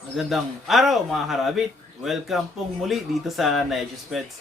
Magandang araw mga karabit. Welcome pong muli dito sa Nature Pets.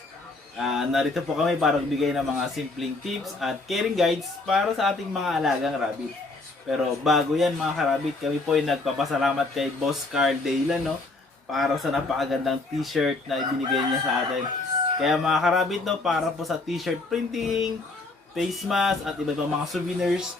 Ah, narito po kami para magbigay ng mga simpleng tips at caring guides para sa ating mga alagang rabbit. Pero bago yan mga karabit, kami po ay nagpapasalamat kay Boss Carl Daylan no, para sa napakagandang t-shirt na ibinigay niya sa atin. Kaya mga karabit no, para po sa t-shirt printing, face mask at iba pang mga souvenirs,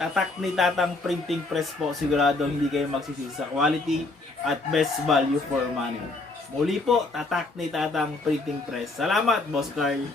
tatak ni Tatang Printing Press po siguradong hindi kayo magsisisi sa quality at best value for money. Muli po, tatak ni Tatang Printing Press. Salamat, Boss Carl.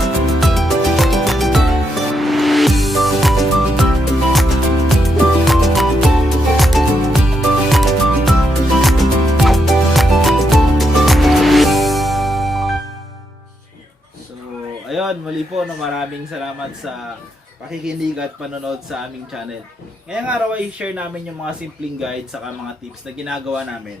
So, ayun, muli po, no, maraming salamat sa pakikinig at panonood sa aming channel. Ngayong araw ay share namin yung mga simpleng guide saka mga tips na ginagawa namin.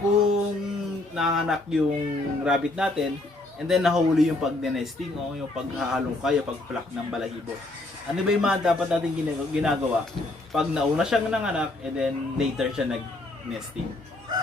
Kung nanganak yung rabbit natin, and then nahuli yung pag-nesting o yung paghahalong kayo, pag-pluck ng balahibo. Ano ba yung mga dapat natin gina- ginagawa? Pag nauna siyang nanganak, and then later siya nag-nesting.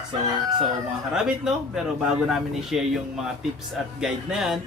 So, so mga karabit no, pero bago namin i-share yung mga tips at guide na yan,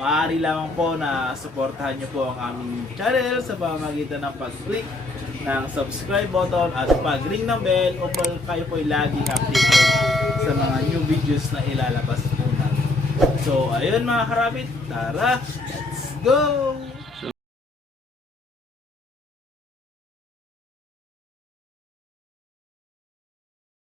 maaari lamang po na suportahan nyo po ang aming channel sa pamamagitan ng pag-click ng subscribe button at pag-ring ng bell upang kayo po ay laging updated sa mga new videos na ilalabas po namin. So, ayun mga karabit, tara, let's go!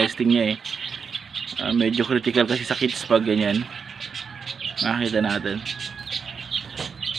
Nesting niya eh. Ah, medyo critical kasi sa kids pag ganyan. Makikita natin.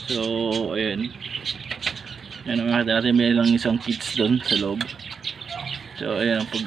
So, ayun. Ang makikita natin may lang isang kids doon sa loob. So, ayun pag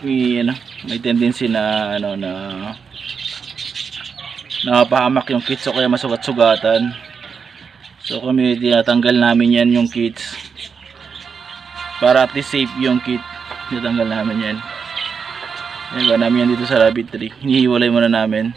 may, ano, may tendency na ano na napahamak yung kits o kaya masugat-sugatan. So kami tinatanggal namin yan yung kits para at least safe yung kit. Tinatanggal namin yan. Nagawa namin yan dito sa rabbit tree. Hinihiwalay muna namin.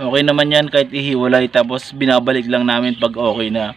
Okay naman yan kahit ihiwalay tapos binabalik lang namin pag okay na.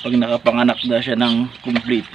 Pag nakapanganak na siya ng complete.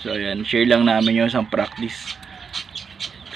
So ayan, share lang namin yung isang practice.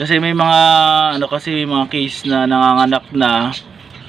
Kasi may mga ano kasi may mga case na nanganganak na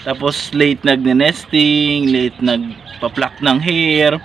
tapos late nagne-nesting, late nagpa-pluck ng hair.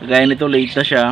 Kagaya nito late na siya.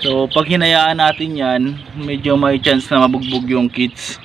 So pag hinayaan natin 'yan, medyo may chance na mabugbog yung kids.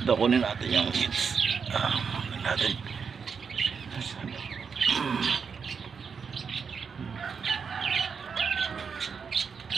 Ito kunin natin yung kids. Ah, natin.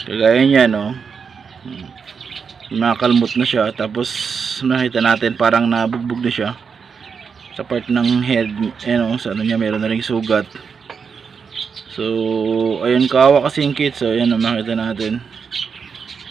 Kagaya niya no. Nakakalmot na siya tapos nakita natin parang nabugbog na siya sa part ng head eh no, sa ano niya meron na ring sugat so ayun kawa kasi yung kit so ayun makita natin.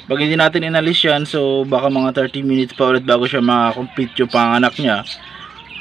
Pag hindi natin inalis yan so baka mga 30 minutes pa ulit bago siya makakomplete yung panganak niya.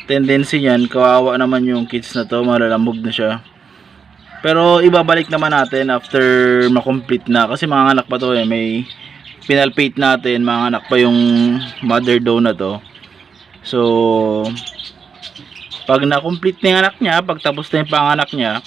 Tendency yan kawawa naman yung kids na to malalambog na siya. Pero ibabalik naman natin after makomplete na. Kasi mga anak pa to eh may pinalpate natin mga anak pa yung mother doe na to. So pag na-complete na yung anak niya pag tapos na yung panganak niya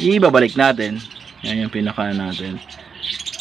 ibabalik natin. Yan yung pinaka natin.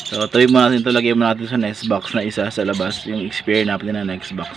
So tuloy mo natin ito lagay mo natin sa next box na isa sa labas. Yung expire natin na next box.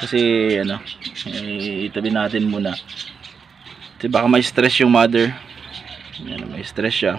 Kasi ano itabi natin muna. Kasi baka may stress yung mother. Yan, may stress siya.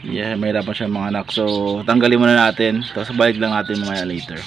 Yeah, may hirapan siya mga anak. So tanggalin muna natin. Tapos balik lang natin mamaya later.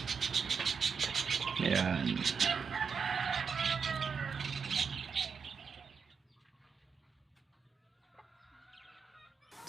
Yan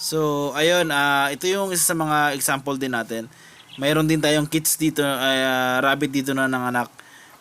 So, ayun, ah ito yung isa sa mga example din natin. Mayroon din tayong kits dito, ah, rabbit dito na nanganak.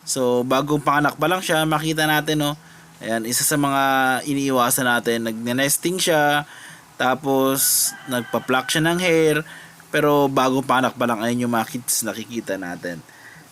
So, bagong panganak pa lang siya, makita natin, no, Ayan, isa sa mga iniiwasan natin, nagne-nesting siya, tapos nagpa-pluck siya ng hair, pero bago panak pa lang ayun yung mga kids nakikita natin.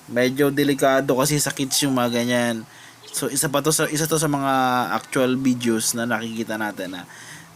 Medyo delikado kasi sa kids yung mga ganyan. So isa pa to sa isa to sa mga actual videos na nakikita natin na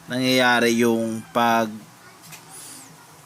nangyayari yung pag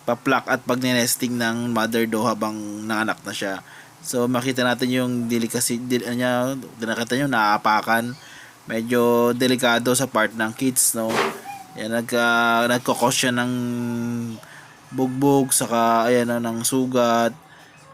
pa-pluck at pag-nesting ng mother doe habang nanganak na siya. So makita natin yung delicacy dil, ano niya, nakita niyo naapakan. Medyo delikado sa part ng kids, no. Yan nagka nagko-cause siya ng bugbog saka ayan no, ng sugat.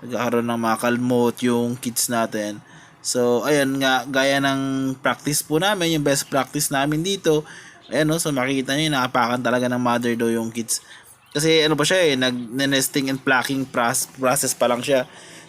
Nagkakaroon ng mga kalmot yung kids natin. So ayan nga gaya ng practice po namin, yung best practice namin dito. Ayan no, so makikita niyo naapakan talaga ng mother do yung kids. Kasi ano pa siya eh, nag-nesting and plucking process pa lang siya.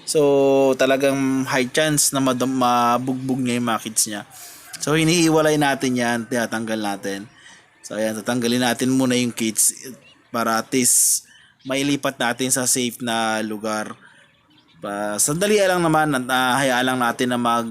So, talagang high chance na mabugbog niya yung mga kids niya. So, hinihiwalay natin yan, tinatanggal natin. So, ayan, tatanggalin natin muna yung kids para at least mailipat natin sa safe na lugar. Pa, sandali lang naman, uh, hayaan lang natin na mag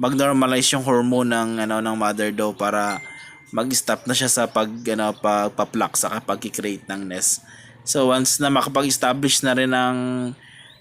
mag-normalize yung hormone ng ano ng mother doe para mag-stop na siya sa pag ano pagpa-pluck sa pag-create ng nest. So once na makapag-establish na rin ng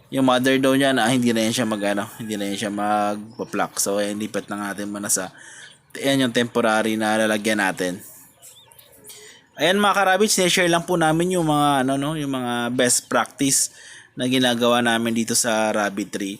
yung mother daw niya na hindi na yan siya mag ano, hindi na yan siya magpa-pluck. So ayan, lipat na natin muna sa ayan yung temporary na lalagyan natin. Ayan mga karabits, share lang po namin yung mga ano no, yung mga best practice na ginagawa namin dito sa Rabbit Tree.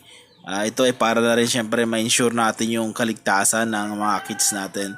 Ah, ito ay para na rin syempre ma-ensure natin yung kaligtasan ng mga kids natin.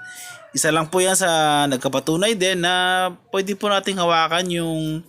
Isa lang po yan sa nagkapatunay din na pwede po nating hawakan yung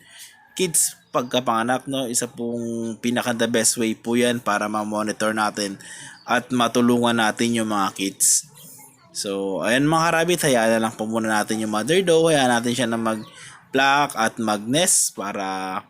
kids pagkapanganak. No? Isa pong pinaka the best way po yan para ma-monitor natin at matulungan natin yung mga kids. So, ayan mga karabit, hayaan na lang po muna natin yung mother doe. Hayaan natin siya na mag-pluck at mag-nest para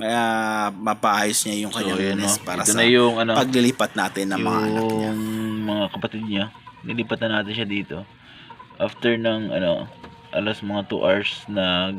uh, mapaayos niya yung kanyang So, ayan, nest no? para Ito sa na yung, ano, paglilipat natin ng mga anak niya. mga kapatid niya. Nilipat na natin siya dito. After ng ano, alas mga 2 hours nag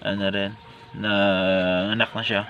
ano rin, na anak na siya.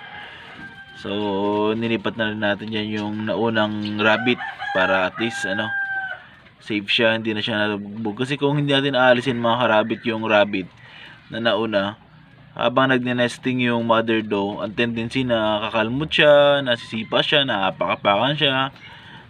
So, nilipat na rin natin yan yung naunang rabbit para at least ano, safe siya, hindi na siya nabugbog. Kasi kung hindi natin aalisin mga karabit yung rabbit na nauna, habang nagne-nesting yung mother doe, ang tendency na kakalmot siya, nasisipa siya, naapakapakan siya,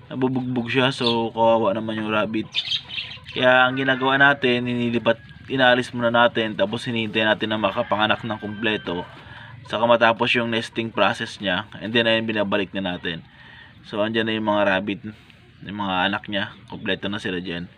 nabubugbog siya, so kawawa naman yung rabbit. Kaya ang ginagawa natin, inilipat, inalis muna natin, tapos hinihintay natin na makapanganak ng kumpleto. Saka matapos yung nesting process niya, and then ayun binabalik na natin. So andyan na yung mga rabbit, yung mga anak niya, kumpleto na sila dyan.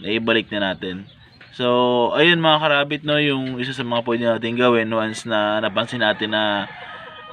Naibalik na natin. So, ayun mga karabit no, yung isa sa mga pwede natin gawin once na napansin natin na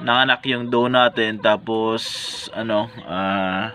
nanganak yung doe natin tapos ano, ah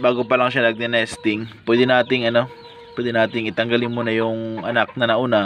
bago pa lang siya nagne-nesting, pwede nating ano, pwede nating itanggalin muna yung anak na nauna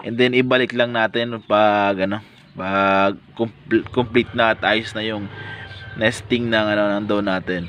and then ibalik lang natin pag ano, pag complete, na at ayos na yung nesting ng ano ng doe natin.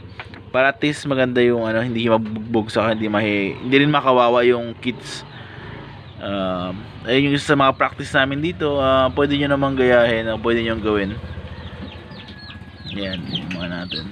Para at least maganda yung ano, hindi mabugbog sa hindi mahi, hindi rin makawawa yung kids. Um, ayun yung isa sa mga practice namin dito. Uh, pwede nyo namang gayahin, uh, pwede nyo gawin. Yan, yung mga natin.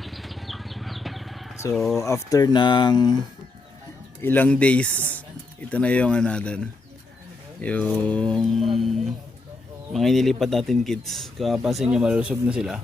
So, after ng ilang days, ito na yung ano natin. Yung mga inilipat natin kids. Kapansin nyo, malusog na sila.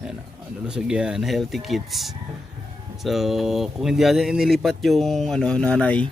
Ayan, ah, malusog yan. Healthy kids. So, kung hindi natin inilipat yung ano, nanay,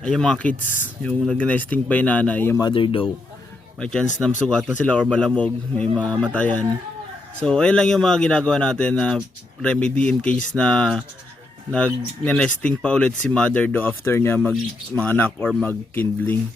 ay yung mga kids, yung nag-nesting pa yung nanay, yung mother doe, may chance na masugatan sila or malamog, may mamatayan. So, ayun lang yung mga ginagawa natin na remedy in case na nag-nesting pa ulit si mother do after niya mag manganak or mag-kindling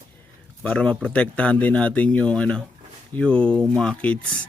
para maprotektahan din natin yung ano yung mga kids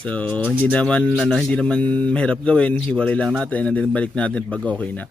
so hindi naman ano hindi naman mahirap gawin. Hiwalay lang natin and then balik natin pag okay na.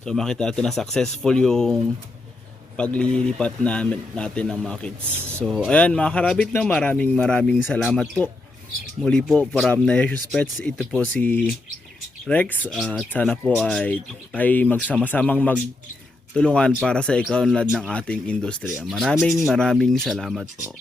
So makita natin na successful yung paglilipat namin natin ng mga kids. So ayan mga karabit no maraming maraming salamat po. Muli po from Naesius Pets, ito po si Rex. At sana po ay tayo magsama-samang magtulungan para sa ikaunlad ng ating industriya. Maraming maraming salamat po.